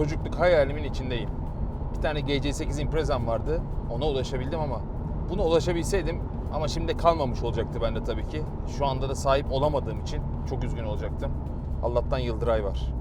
çocukluk hayalimin içindeyim. Bir tane GC8 Impreza'm vardı. Ona ulaşabildim ama buna ulaşabilseydim ama şimdi kalmamış olacaktı bende tabii ki. Şu anda da sahip olamadığım için çok üzgün olacaktım. Allah'tan Yıldıray var.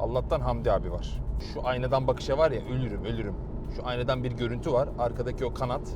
Allah'tan Hamdi abi var. Şu aynadan bakışa var ya ölürüm ölürüm. Şu aynadan bir görüntü var. Arkadaki o kanat.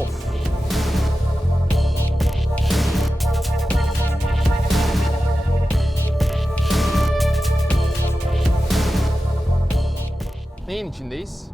Of. Neyin içindeyiz?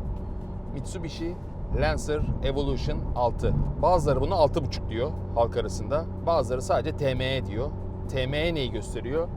Mitsubishi Lancer Evolution 6. Bazıları bunu 6.5 diyor halk arasında. Bazıları sadece TME diyor. TME neyi gösteriyor?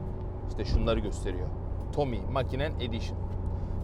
İşte şunları gösteriyor. Tommy Makinen Edition.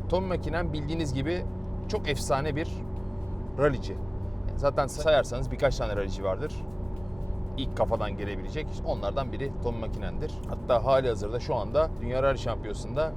Tommy Makinen bildiğiniz gibi çok efsane bir rallici. Zaten sayarsanız birkaç tane rallici vardır. İlk kafadan gelebilecek. İşte onlardan biri Tommy Makinen'dir. Hatta hali hazırda şu anda Dünya Rally Şampiyonası'nda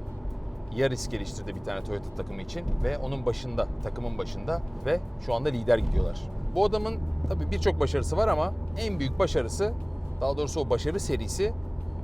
Yaris geliştirdi bir tane Toyota takımı için ve onun başında, takımın başında ve şu anda lider gidiyorlar. Bu adamın tabii birçok başarısı var ama en büyük başarısı, daha doğrusu o başarı serisi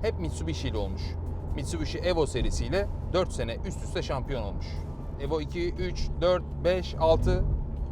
hep Mitsubishi ile olmuş. Mitsubishi Evo serisiyle 4 sene üst üste şampiyon olmuş. Evo 2, 3, 4, 5, 6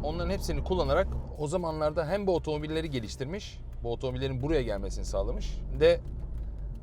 onların hepsini kullanarak o zamanlarda hem bu otomobilleri geliştirmiş, bu otomobillerin buraya gelmesini sağlamış de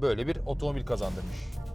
böyle bir otomobil kazandırmış.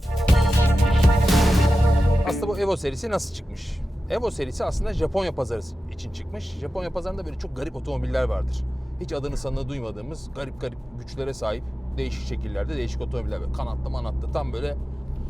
Aslında bu Evo serisi nasıl çıkmış? Evo serisi aslında Japonya pazarı için çıkmış. Japonya pazarında böyle çok garip otomobiller vardır. Hiç adını sanını duymadığımız garip garip güçlere sahip değişik şekillerde değişik otomobiller. Böyle kanatlı manatlı tam böyle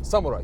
samuray.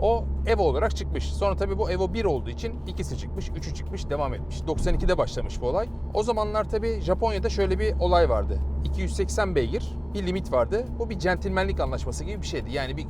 O Evo olarak çıkmış. Sonra tabii bu Evo 1 olduğu için ikisi çıkmış, üçü çıkmış, devam etmiş. 92'de başlamış bu olay. O zamanlar tabii Japonya'da şöyle bir olay vardı. 280 beygir bir limit vardı. Bu bir centilmenlik anlaşması gibi bir şeydi. Yani bir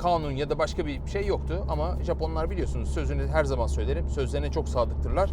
kanun ya da başka bir şey yoktu ama Japonlar biliyorsunuz sözünü her zaman söylerim. Sözlerine çok sadıktırlar.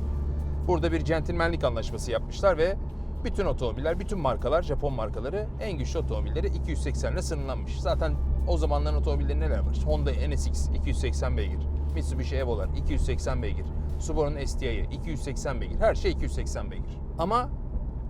Burada bir centilmenlik anlaşması yapmışlar ve bütün otomobiller, bütün markalar, Japon markaları en güçlü otomobilleri 280 ile sınırlanmış. Zaten o zamanların otomobilleri neler var? Honda NSX 280 beygir, Mitsubishi Evo'lar 280 beygir, Subaru'nun STI'yi 280 beygir. Her şey 280 beygir. Ama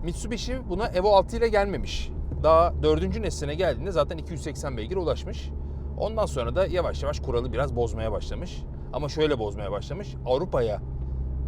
Mitsubishi buna Evo 6 ile gelmemiş. Daha dördüncü nesline geldiğinde zaten 280 beygir ulaşmış. Ondan sonra da yavaş yavaş kuralı biraz bozmaya başlamış. Ama şöyle bozmaya başlamış. Avrupa'ya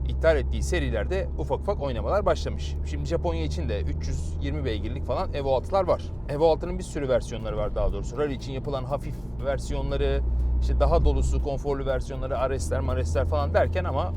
ithal ettiği serilerde ufak ufak oynamalar başlamış. Şimdi Japonya için de 320 beygirlik falan Evo 6'lar var. Evo 6'nın bir sürü versiyonları var daha doğrusu. Rally için yapılan hafif versiyonları, işte daha dolusu, konforlu versiyonları, RS'ler, MRS'ler falan derken ama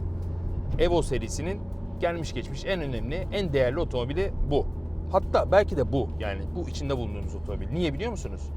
Evo serisinin gelmiş geçmiş en önemli, en değerli otomobili bu. Hatta belki de bu yani bu içinde bulunduğumuz otomobil. Niye biliyor musunuz?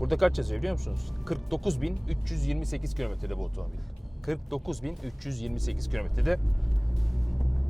Burada kaç yazıyor biliyor musunuz? 49.328 kilometrede bu otomobil. 49.328 kilometrede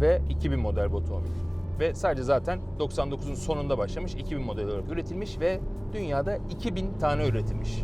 ve 2000 model bu otomobil. Ve sadece zaten 99'un sonunda başlamış 2000 model olarak üretilmiş ve dünyada 2000 tane üretilmiş.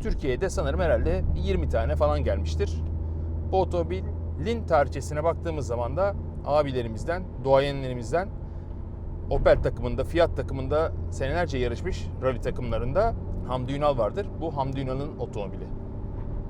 Türkiye'de sanırım herhalde 20 tane falan gelmiştir. Bu otomobilin tarihçesine baktığımız zaman da abilerimizden, duayenlerimizden Opel takımında, Fiat takımında senelerce yarışmış rally takımlarında Hamdi Ünal vardır. Bu Hamdi Ünal'ın otomobili.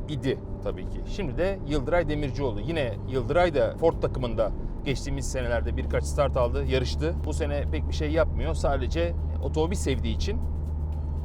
İdi tabii ki. Şimdi de Yıldıray Demircioğlu. Yine Yıldıray da Ford takımında geçtiğimiz senelerde birkaç start aldı, yarıştı. Bu sene pek bir şey yapmıyor. Sadece otomobil sevdiği için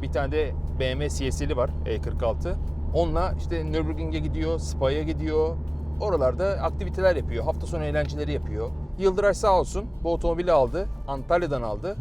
bir tane de BMW CSL'i var E46. Onunla işte Nürburgring'e gidiyor, Spa'ya gidiyor. Oralarda aktiviteler yapıyor. Hafta sonu eğlenceleri yapıyor. Yıldıray sağ olsun bu otomobili aldı. Antalya'dan aldı.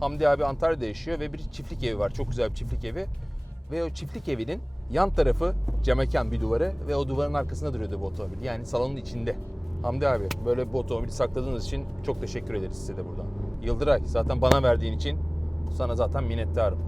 Hamdi abi Antalya'da yaşıyor ve bir çiftlik evi var. Çok güzel bir çiftlik evi. Ve o çiftlik evinin yan tarafı camekan bir duvarı ve o duvarın arkasında duruyordu bu otomobil. Yani salonun içinde. Hamdi abi böyle bu otomobili sakladığınız için çok teşekkür ederiz size de buradan. Yıldıray zaten bana verdiğin için sana zaten minnettarım.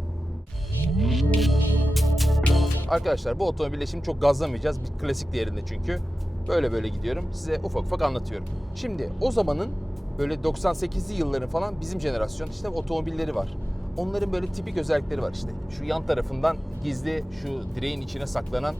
Arkadaşlar bu otomobille şimdi çok gazlamayacağız. Bir klasik değerinde çünkü. Böyle böyle gidiyorum. Size ufak ufak anlatıyorum. Şimdi o zamanın böyle 98'li yılların falan bizim jenerasyon işte otomobilleri var. Onların böyle tipik özellikleri var işte. Şu yan tarafından gizli şu direğin içine saklanan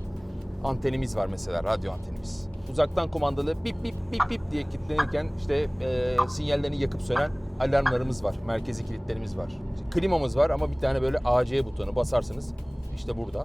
antenimiz var mesela radyo antenimiz. uzaktan kumandalı bip bip bip bip diye kilitlenirken işte e, sinyallerini yakıp sönen alarmlarımız var. Merkezi kilitlerimiz var. İşte klimamız var ama bir tane böyle AC butonu basarsınız. işte burada.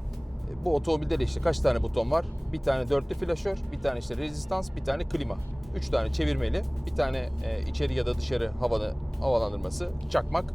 E, Bu otomobilde de işte kaç tane buton var? Bir tane dörtlü flaşör, bir tane işte rezistans, bir tane klima. Üç tane çevirmeli, bir tane e, içeri ya da dışarı havanı havalandırması, çakmak,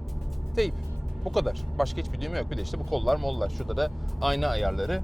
teyp. Bu kadar. Başka hiçbir düğme yok. Bir de işte bu kollar mollar. Şurada da ayna ayarları,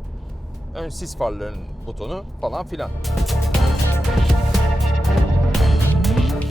ön sis farlarının butonu falan filan.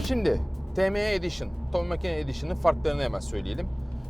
Şimdi TME Edition, Tommy Makine Edition'ın farklarını hemen söyleyelim.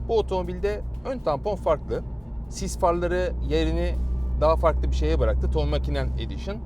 Bu otomobilde ön tampon farklı. Sis farları yerini daha farklı bir şeye bıraktı. Tommy Makine Edition.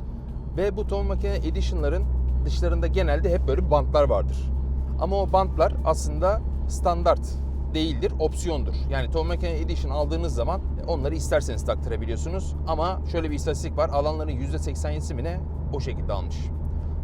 Ve bu Tommy Makine Edition'ların dışlarında genelde hep böyle bantlar vardır. Ama o bantlar aslında standart değildir, opsiyondur. Yani Tommy Makine Edition aldığınız zaman onları isterseniz taktırabiliyorsunuz. Ama şöyle bir istatistik var. Alanların %87'si mi ne o şekilde almış.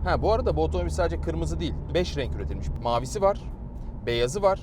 Ha bu arada bu otomobil sadece kırmızı değil. 5 renk üretilmiş. Mavisi var, beyazı var,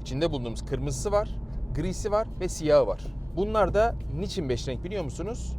içinde bulunduğumuz kırmızısı var, grisi var ve siyahı var. Bunlar da niçin 5 renk biliyor musunuz?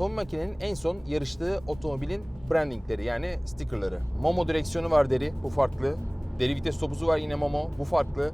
Tom Makine'nin en son yarıştığı otomobilin brandingleri yani stickerları. Momo direksiyonu var deri, bu farklı. Deri vites topuzu var yine Momo, bu farklı.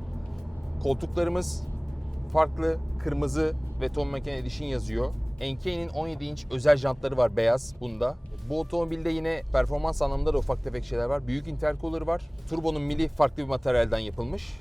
Koltuklarımız farklı, kırmızı ve Tom Makine Edition yazıyor. NK'nin 17 inç özel jantları var beyaz bunda. Bu otomobilde yine performans anlamında da ufak tefek şeyler var. Büyük intercooler var. Turbonun mili farklı bir materyalden yapılmış.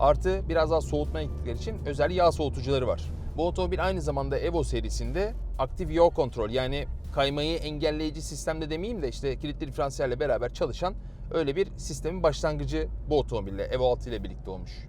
Artı biraz daha soğutma gittikleri için özel yağ soğutucuları var. Bu otomobil aynı zamanda Evo serisinde aktif yaw kontrol yani kaymayı engelleyici sistemde demeyeyim de işte kilitli diferansiyelle beraber çalışan öyle bir sistemin başlangıcı bu otomobille Evo 6 ile birlikte olmuş.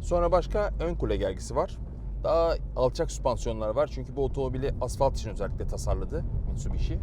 Sonra başka ön kule gergisi var. Daha alçak süspansiyonlar var. Çünkü bu otomobili asfalt için özellikle tasarladı Mitsubishi.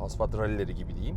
Asfalt rallileri gibi diyeyim.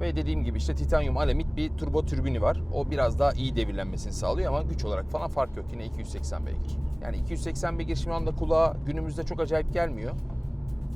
Ve dediğim gibi işte titanyum alemit bir turbo türbini var. O biraz daha iyi devirlenmesini sağlıyor ama güç olarak falan fark yok. Yine 280 beygir. Yani 280 beygir şimdi anda kulağa günümüzde çok acayip gelmiyor.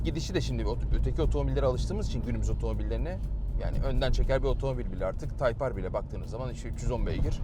Gidişi de şimdi öteki otomobillere alıştığımız için günümüz otomobillerine yani önden çeker bir otomobil bile artık Type R bile baktığınız zaman işte 310 beygir.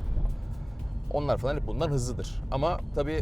Onlar falan hep bundan hızlıdır. Ama tabii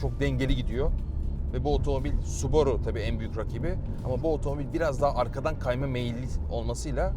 çok dengeli gidiyor. Ve bu otomobil Subaru tabii en büyük rakibi. Ama bu otomobil biraz daha arkadan kayma meyilli olmasıyla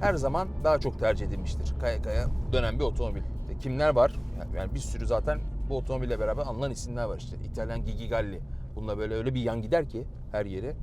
her zaman daha çok tercih edilmiştir. Kaya kaya dönen bir otomobil. Kimler var? Yani bir sürü zaten bu otomobille beraber anılan isimler var işte. İtalyan Gigi Galli. Bununla böyle öyle bir yan gider ki her yeri.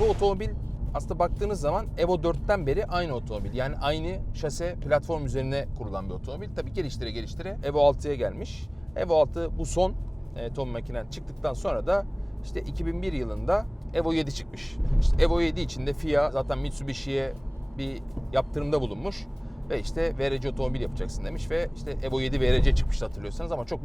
Bu otomobil aslında baktığınız zaman Evo 4'ten beri aynı otomobil. Yani aynı şase platform üzerine kurulan bir otomobil. Tabii geliştire geliştire Evo 6'ya gelmiş. Evo 6 bu son e, Tom Makinen çıktıktan sonra da işte 2001 yılında Evo 7 çıkmış. İşte Evo 7 içinde FIA zaten Mitsubishi'ye bir yaptırımda bulunmuş ve işte VRC otomobil yapacaksın demiş ve işte Evo 7 VRC çıkmıştı hatırlıyorsanız ama çok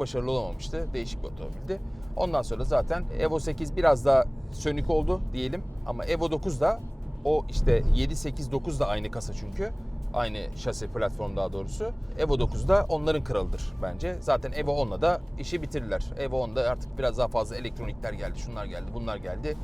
başarılı olamamıştı. Değişik bir otomobildi. Ondan sonra zaten Evo 8 biraz daha sönük oldu diyelim ama Evo 9 da o işte 7, 8, 9 da aynı kasa çünkü. Aynı şasi platform daha doğrusu. Evo 9 da onların kralıdır bence. Zaten Evo 10'la da işi bitirirler. Evo 10'da artık biraz daha fazla elektronikler geldi, şunlar geldi, bunlar geldi.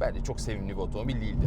Bence çok sevimli bir otomobil değildi.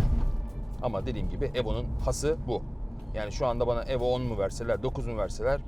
Ama dediğim gibi Evo'nun hası bu. Yani şu anda bana Evo 10 mu verseler, 9 mu verseler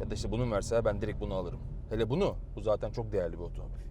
ya da işte bunu verseler ben direkt bunu alırım. Hele bunu, bu zaten çok değerli bir otomobil.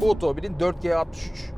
Bu otomobilin 4G63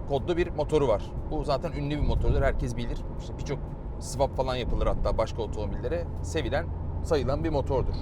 kodlu bir motoru var. Bu zaten ünlü bir motordur, herkes bilir. İşte birçok swap falan yapılır hatta başka otomobillere. Sevilen, sayılan bir motordur.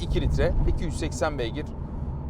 2 litre, 280 beygir.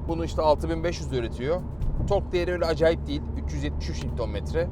Bunu işte 6500 de üretiyor. Tork değeri öyle acayip değil. 373 Nm.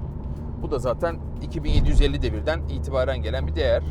Bu da zaten 2750 devirden itibaren gelen bir değer.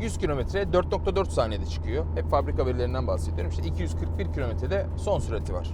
100 kilometre 4.4 saniyede çıkıyor. Hep fabrika verilerinden bahsediyorum. İşte 241 kilometrede son sürati var.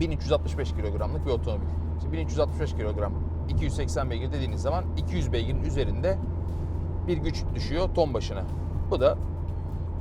1365 kilogramlık bir otomobil. İşte 1365 kilogram 280 beygir dediğiniz zaman 200 beygirin üzerinde bir güç düşüyor ton başına. Bu da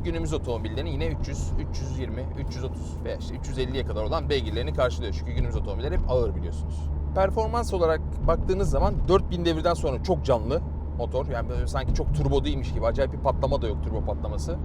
günümüz otomobillerinin yine 300, 320, 330 veya işte 350'ye kadar olan beygirlerini karşılıyor. Çünkü günümüz otomobilleri hep ağır biliyorsunuz. Performans olarak baktığınız zaman 4000 devirden sonra çok canlı motor. Yani böyle sanki çok turbo değilmiş gibi. Acayip bir patlama da yok turbo patlaması.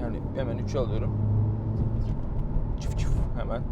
Yani hemen 3'ü alıyorum. Çuf çuf hemen.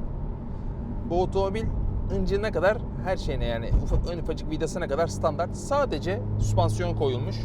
Bu otomobil incine kadar her şeyine yani ufak en ufacık vidasına kadar standart. Sadece süspansiyon koyulmuş.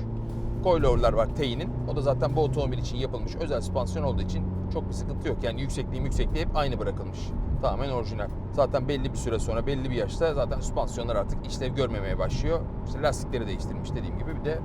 Coilover'lar var Teyin'in. O da zaten bu otomobil için yapılmış özel süspansiyon olduğu için çok bir sıkıntı yok. Yani yüksekliği yüksekliği hep aynı bırakılmış. Tamamen orijinal. Zaten belli bir süre sonra belli bir yaşta zaten süspansiyonlar artık işlev görmemeye başlıyor. İşte lastikleri değiştirilmiş dediğim gibi bir de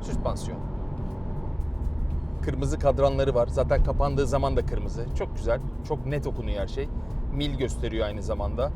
süspansiyon. Kırmızı kadranları var. Zaten kapandığı zaman da kırmızı. Çok güzel. Çok net okunuyor her şey. Mil gösteriyor aynı zamanda.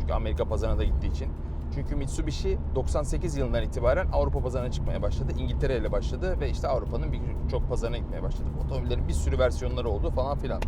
Çünkü Amerika pazarına da gittiği için. Çünkü Mitsubishi 98 yılından itibaren Avrupa pazarına çıkmaya başladı. İngiltere ile başladı ve işte Avrupa'nın birçok pazarına gitmeye başladı. Otomobillerin bir sürü versiyonları oldu falan filan.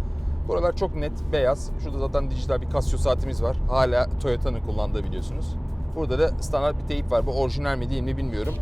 Buralar çok net, beyaz. Şurada zaten dijital bir Casio saatimiz var. Hala Toyota'nın kullandığı biliyorsunuz. Burada da standart bir teyip var. Bu orijinal mi değil mi bilmiyorum.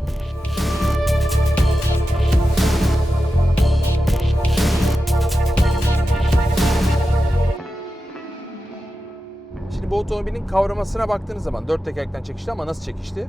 Şimdi bu otomobilin kavramasına baktığınız zaman dört tekerlekten çekişti ama nasıl çekişti?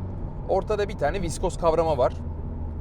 Ortada bir tane viskos kavrama var.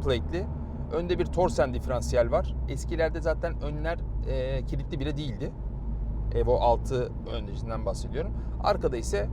Plate'li. Önde bir torsen diferansiyel var. Eskilerde zaten önler e, kilitli bile değildi. Evo 6 öncesinden bahsediyorum. Arkada ise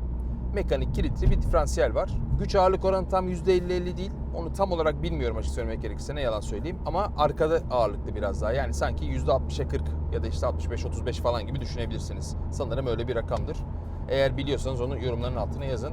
mekanik kilitli bir diferansiyel var. Güç ağırlık oranı tam %50-50 değil. Onu tam olarak bilmiyorum açık söylemek gerekirse ne yalan söyleyeyim. Ama arkada ağırlıklı biraz daha. Yani sanki %60'a 40 ya da işte 65-35 falan gibi düşünebilirsiniz. Sanırım öyle bir rakamdır. Eğer biliyorsanız onu yorumların altına yazın.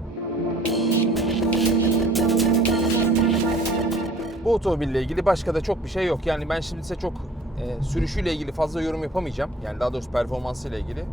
Bu otomobille ilgili başka da çok bir şey yok. Yani ben şimdi size çok e, sürüşüyle ilgili fazla yorum yapamayacağım. Yani daha doğrusu performansıyla ilgili.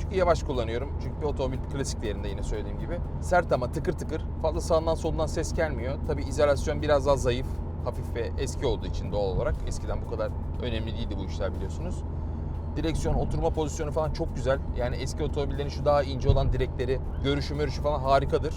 Çünkü yavaş kullanıyorum. Çünkü bir otomobil klasik değerinde yine söylediğim gibi. Sert ama tıkır tıkır. Fazla sağından solundan ses gelmiyor. Tabi izolasyon biraz daha zayıf. Hafif ve eski olduğu için doğal olarak. Eskiden bu kadar önemli değildi bu işler biliyorsunuz. Direksiyon, oturma pozisyonu falan çok güzel. Yani eski otomobillerin şu daha ince olan direkleri, görüşü mörüşü falan harikadır.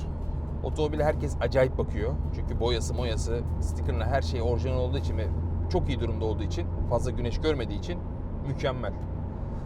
Otomobile herkes acayip bakıyor. Çünkü boyası, moyası, sticker'ına her şey orijinal olduğu için ve çok iyi durumda olduğu için, fazla güneş görmediği için mükemmel.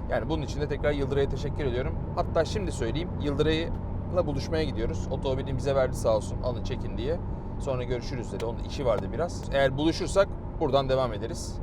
Yani bunun için de tekrar Yıldıray'a teşekkür ediyorum. Hatta şimdi söyleyeyim, Yıldıray'la buluşmaya gidiyoruz. Otomobilin bize verdi sağ olsun, alın çekin diye. Sonra görüşürüz dedi. Onun işi vardı biraz. Eğer buluşursak buradan devam ederiz.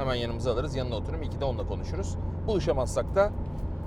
Hemen yanımıza alırız. Yanına otururum. İki de onunla konuşuruz. Buluşamazsak da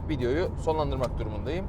videoyu sonlandırmak durumundayım.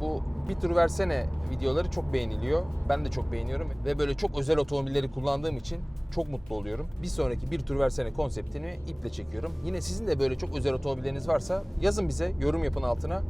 Bu bir tur versene videoları çok beğeniliyor. Ben de çok beğeniyorum ve böyle çok özel otomobilleri kullandığım için çok mutlu oluyorum. Bir sonraki bir tur versene konseptini iple çekiyorum. Yine sizin de böyle çok özel otomobilleriniz varsa yazın bize, yorum yapın altına.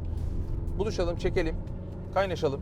Buluşalım, çekelim, kaynaşalım.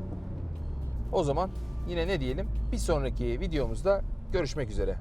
O zaman yine ne diyelim? Bir sonraki videomuzda görüşmek üzere.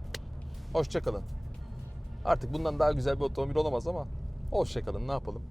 Hoşçakalın. Artık bundan daha güzel bir otomobil olamaz ama hoşçakalın ne yapalım.